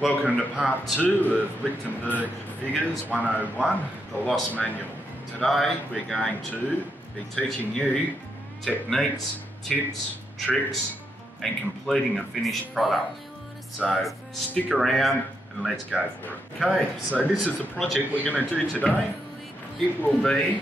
Welcome to part two of Lichtenberg Figures 101, the Loss Manual. Today we're going to be teaching you techniques, tips, tricks and completing a finished product. So stick around and let's go for it. Okay, so this is the project we're going to do today. It will be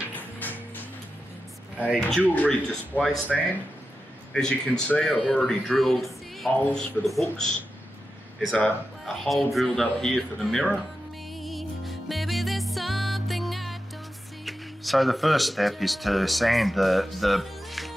a jewellery display stand. As you can see I've already drilled holes for the hooks. There's a, a hole drilled up here for the mirror. So the first step is to sand the, the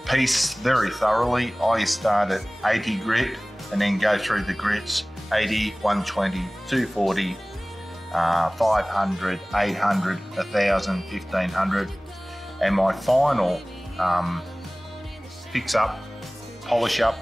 piece very thoroughly. I start at 80 grit and then go through the grits 80, 120, 240, uh, 500, 800, 1000, 1500. And my final um, fix up, polish up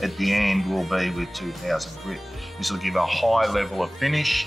at the end will be with 2000 grit. This will give a high level of finish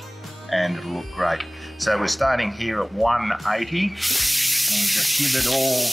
and it'll look great. So we're starting here at 180 and just give it all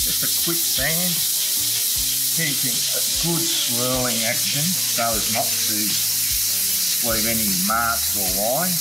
just a quick sand, keeping a good swirling action so as not to leave any marks or lines.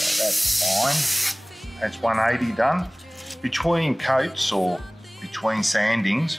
So that's fine. That's 180 done. Between coats or between sandings,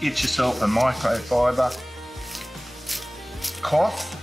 get yourself a microfiber cloth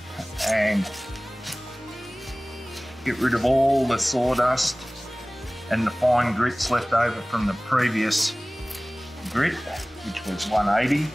and get rid of all the sawdust and the fine grits left over from the previous grit, which was 180.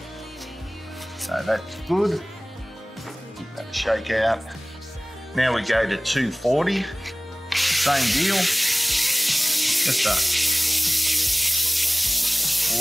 So that's good. Give that a shake out. Now we go to 240. Same deal. Just a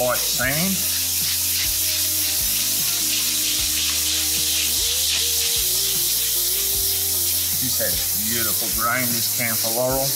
light sand. This has beautiful grain, this camphor laurel.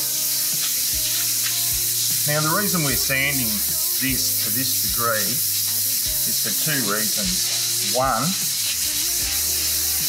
Now the reason we're sanding this to this degree is for two reasons. One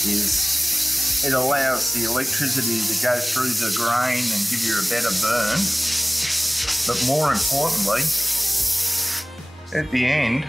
is it allows the electricity to go through the grain and give you a better burn. But more importantly, at the end,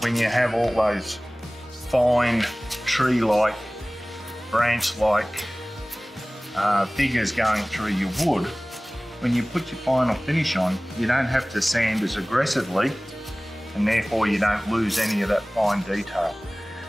when you have all those fine tree-like, branch-like uh, figures going through your wood, when you put your final finish on, you don't have to sand as aggressively and therefore you don't lose any of that fine detail.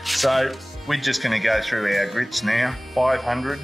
So we're just gonna go through our grits now, 500,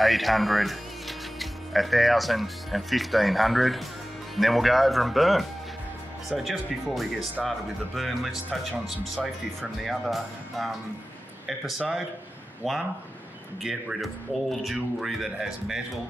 800, 1000 and 1500, and then we'll go over and burn. So just before we get started with the burn, let's touch on some safety from the other um, episode. One, get rid of all jewellery that has metal,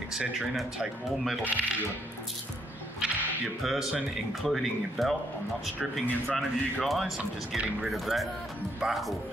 etc. in it. Take all metal off your, your person, including your belt. I'm not stripping in front of you guys, I'm just getting rid of that buckle.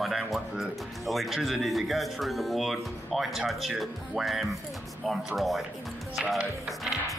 I don't want the electricity to go through the wood. I touch it, wham, I'm fried. So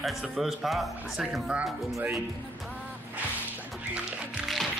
that's the first part. The second part, we'll need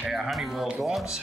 our Honeywell gloves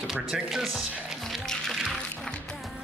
to protect us.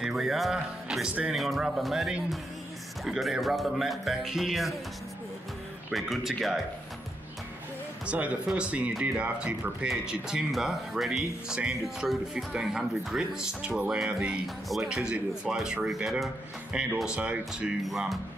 Here we are, we're standing on rubber matting. We've got our rubber mat back here. We're good to go. So the first thing you did after you prepared your timber ready, sanded through to 1500 grits to allow the electricity to flow through better and also to um,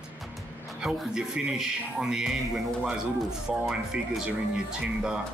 help with your finish on the end when all those little fine figures are in your timber.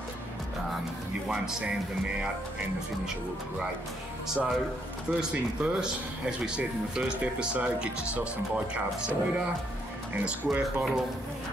Um, you won't sand them out and the finish will look great. So first thing first, as we said in the first episode, get yourself some bicarb soda and a squirt bottle.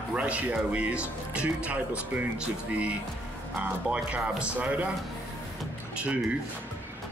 Ratio is two tablespoons of the uh, bicarb soda to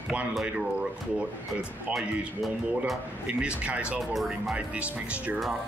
one litre or a quart of, I use warm water. In this case, I've already made this mixture up.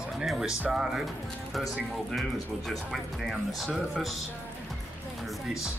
So now we're started. First thing we'll do is we'll just wet down the surface of this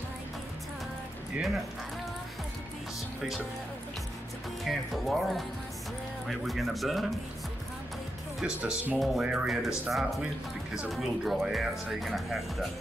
unit. Piece of camphor laurel where we're going to burn. Just a small area to start with because it will dry out so you're going to have to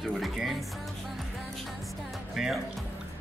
do it again. Now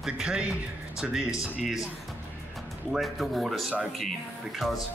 the key to this is let the water soak in because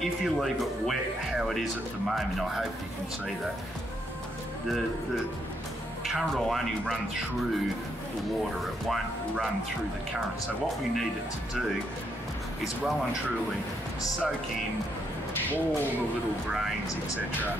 if you leave it wet how it is at the moment, I hope you can see that, the, the current will only run through the water, it won't run through the current. So what we need it to do is well and truly soak in all the little grains, etc.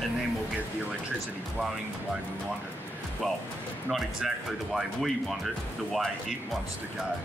And then we'll get the electricity flowing the way we want it. Well, not exactly the way we want it, the way it wants to go.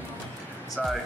So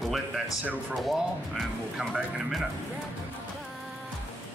we'll let that settle for a while and we'll come back in a minute.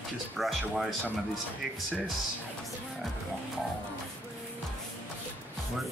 Just brush away some of this excess One,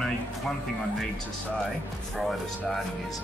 need, one thing I need to say prior to starting is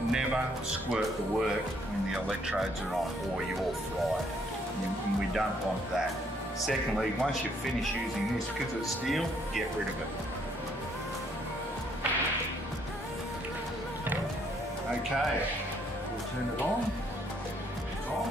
never squirt the work when the electrodes are on or you're fried. And we don't want that. Secondly, once you finish using this, because it's steel, get rid of it. Okay, we'll turn it on. It's on.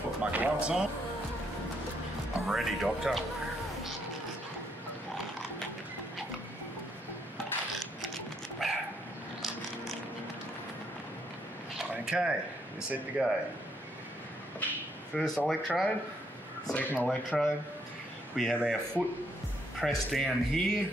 Put my gloves on. I'm ready, Doctor. Okay, we're set to go. First electrode, second electrode. We have our foot pressed down here.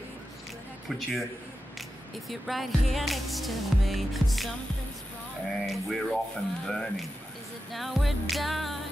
Put your If you're right here next to me, something's wrong. and we're off and burning. Is it now we're done?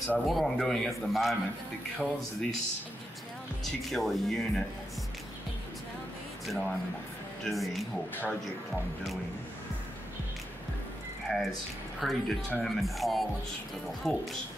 So what I'm doing at the moment, because this particular unit that I'm doing or project I'm doing has predetermined holes for the hooks,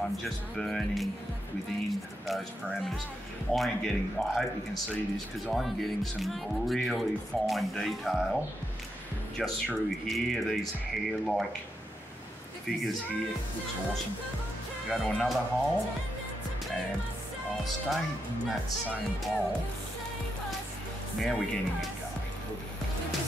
I'm just burning within those parameters. I am getting, I hope you can see this because I'm getting some really fine detail just through here, these hair-like figures here, looks awesome. Go to another hole and I'll stay in that same hole. Now we're getting it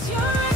going.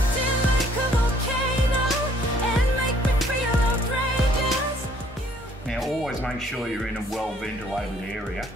Now always make sure you're in a well ventilated area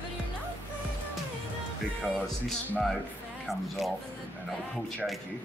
because this smoke comes off and it'll pull choke you.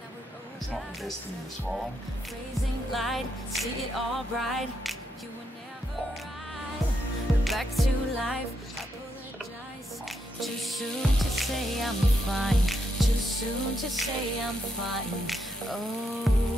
It's not the best thing to swallow. Light, see it all bright. You were never right. Back to life. Apologize. Too soon to say I'm fine. Too soon to say I'm fine. Oh.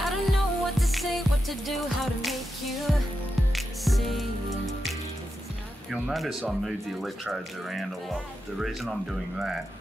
I don't know what to say, what to do, how to make you see. You'll notice I move the electrodes around a lot. The reason I'm doing that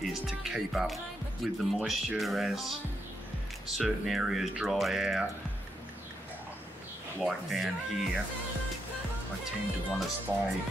is to keep up with the moisture as certain areas dry out, like down here. I tend to want to stay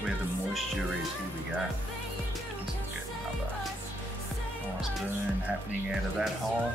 where the moisture is. Here we go. Get another nice burn happening out of that hole.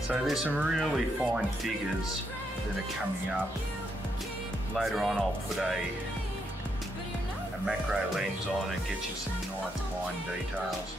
So there's some really fine figures that are coming up. Later on I'll put a, a macro lens on and get you some nice fine details.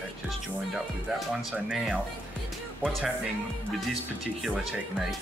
That just joined up with that one. So now what's happening with this particular technique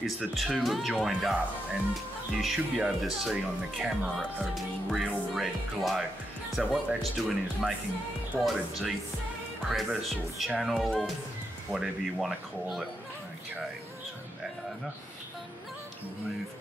is the two have joined up and you should be able to see on the camera a real red glow. So what that's doing is making quite a deep crevice or channel, whatever you want to call it. Okay, turn that over. We'll move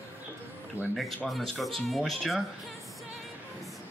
to our next one that's got some moisture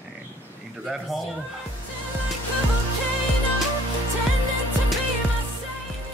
and into that hole.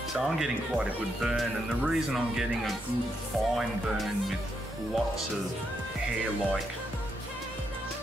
So I'm getting quite a good burn, and the reason I'm getting a good fine burn with lots of hair-like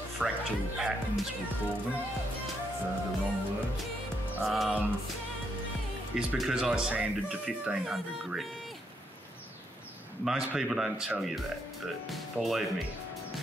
fractal patterns, we'll call them, the, the wrong word, um, is because I sanded to 1500 grit. Most people don't tell you that, but believe me,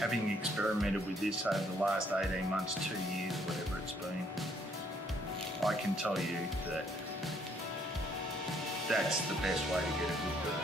having experimented with this over the last 18 months, two years, whatever it's been, I can tell you that that's the best way to get a good burn.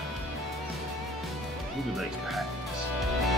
Look at these patterns.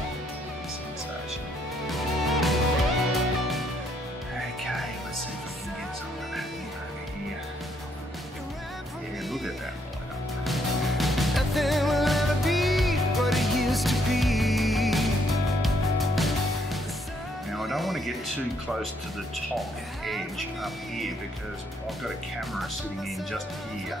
Too close to the top edge up here because I've got a camera sitting in just here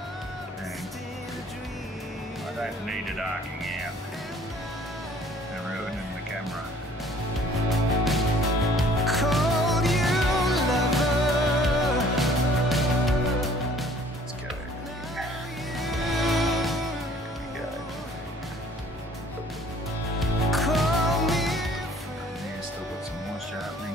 and I don't need it arcing out and ruining the camera.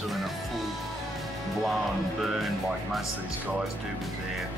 Doing a full blown burn like most of these guys do with their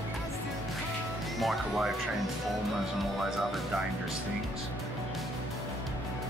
microwave transformers and all those other dangerous things.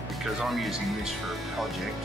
Because I'm using this for a project,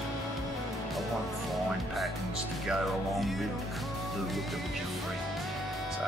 I want fine patterns to go along with the look of the jewellery. So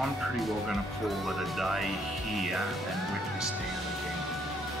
I'm pretty well going to call it a day here and wet this down.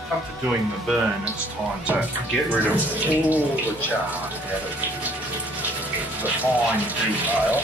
After doing the burn, it's time to get rid of all the char out of the fine detail.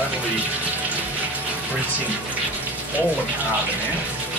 Only rinsing all the carbon out.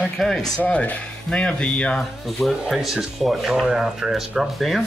Okay, so now the, uh, the workpiece is quite dry after our scrub down.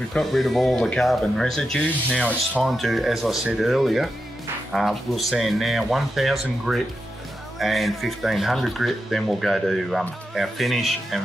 We've got rid of all the carbon residue. Now it's time to, as I said earlier, uh, we'll sand now 1000 grit and 1500 grit. Then we'll go to um, our finish and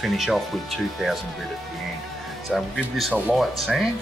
finish off with 2000 grit at the end. So we'll give this a light sand.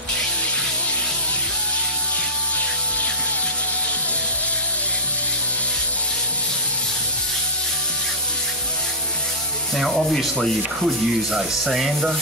Now, obviously, you could use a sander,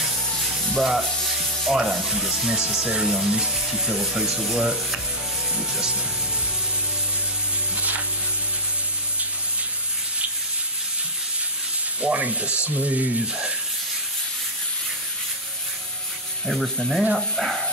but I don't think it's necessary on this particular piece of work. We just wanting to smooth everything out.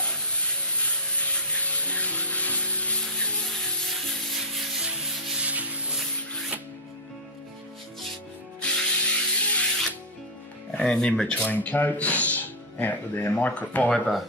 And in between coats, out with our microfiber,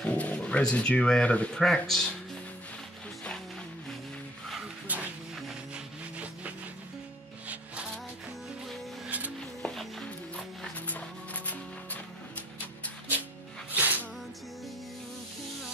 pull the residue out of the cracks.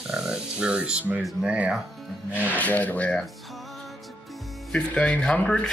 So that's very smooth now. And now we go to our 1500.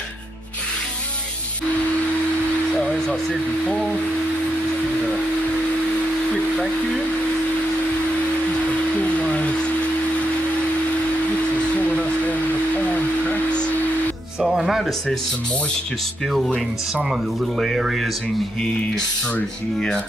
Notice there's some moisture still in some of the little areas in here, through here,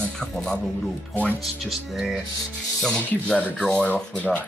and a couple of other little points just there. So we'll give that a dry off with a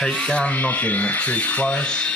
heat gun, not getting it too close.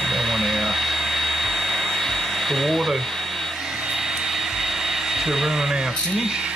We don't want our the water to ruin our finish.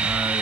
Uh,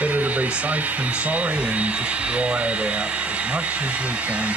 better to be safe than sorry and just dry it out as much as we can.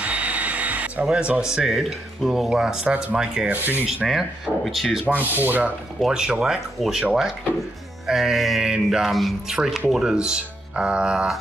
So as I said, we'll uh, start to make our finish now, which is one quarter white shellac or shellac and um, three quarters uh,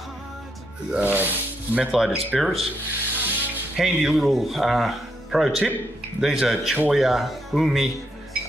uh, methylated spirits. Handy little uh, pro tip. These are Choya Umi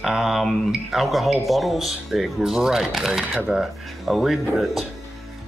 um, alcohol bottles. They're great. They have a, a lid that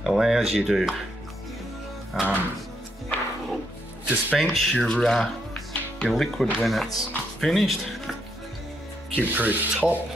allows you to um, dispense your uh, your liquid when it's finished. Kid proof top,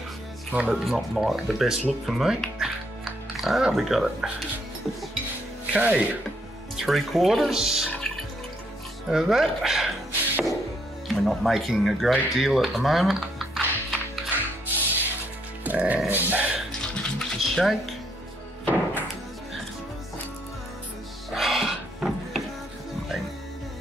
not, a, not my, the best look for me. Ah, we got it. Okay, three quarters of that. We're not making a great deal at the moment. And just shake.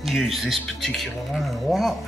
Use this particular one a lot.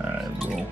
Uh, we'll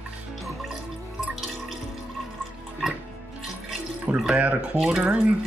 put about a quarter in.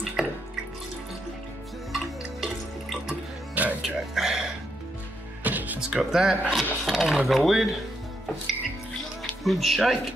Okay. It's got that on with the lid. Good shake.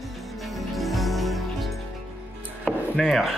Now,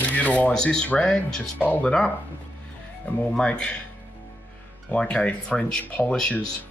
we'll utilise this rag, just fold it up, and we'll make like a French polisher's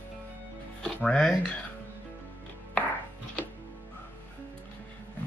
rag. And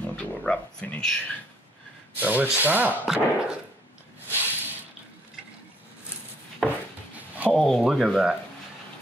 we'll do a rub finish. So let's start. Oh, look at that.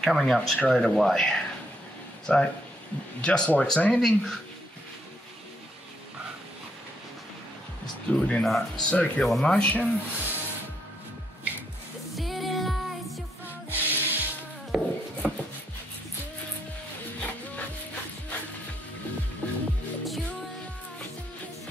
Coming up straight away. So, just like sanding, just do it in a circular motion.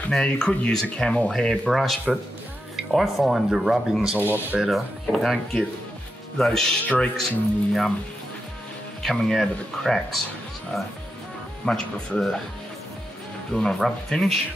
Now you could use a camel hair brush, but I find the rubbing's a lot better. You don't get those streaks in the um, coming out of the cracks. So much prefer doing a rub finish.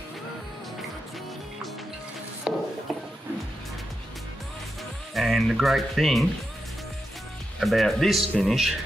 And the great thing about this finish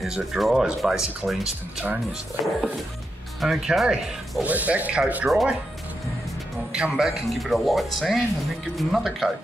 is it dries basically instantaneously. Okay, we'll let that coat dry. I'll come back and give it a light sand and then give it another coat.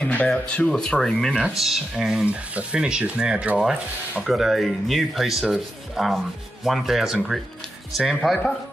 In about two or three minutes, and the finish is now dry, I've got a new piece of um, 1000 grit sandpaper,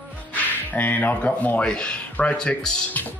and I've got my Rotex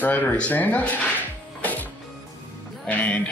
rotary sander, and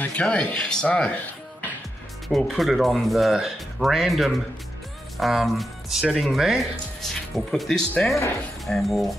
Okay, so we'll put it on the random um, setting there. We'll put this down and we'll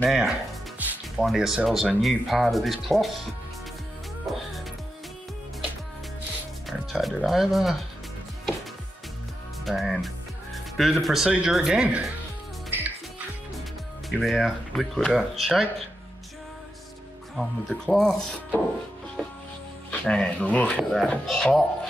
now find ourselves a new part of this cloth. Rotate it over and do the procedure again. Give our liquid a shake on with the cloth. And look at that pop.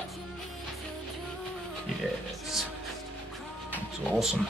Yes, it's awesome.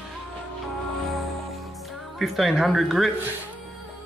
1500 grit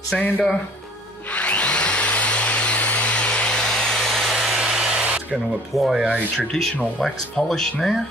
sander. It's going to apply a traditional wax polish now.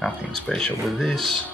Nothing special with this.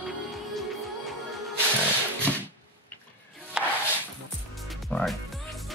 Right,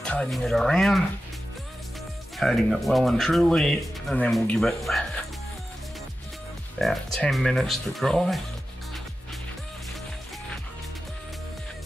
tidying it around, coating it well and truly, and then we'll give it about 10 minutes to dry.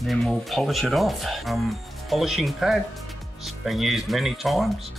Then we'll polish it off. Um, polishing pad, it's been used many times.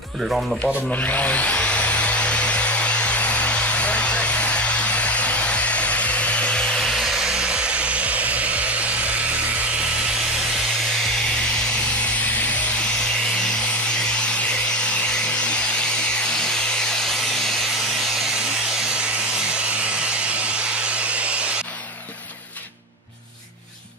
Put it on the bottom of my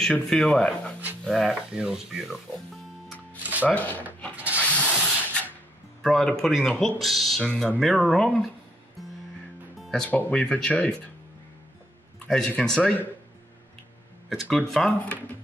should feel that. That feels beautiful. So, prior to putting the hooks and the mirror on, that's what we've achieved. As you can see, it's good fun.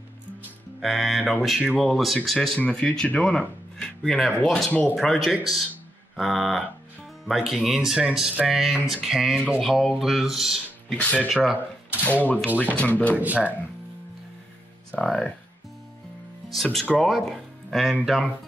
And I wish you all the success in the future doing it. We're going to have lots more projects, uh, making incense stands, candle holders, etc. All with the Lichtenberg pattern. So subscribe and um,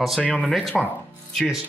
I'll see you on the next one. Cheers.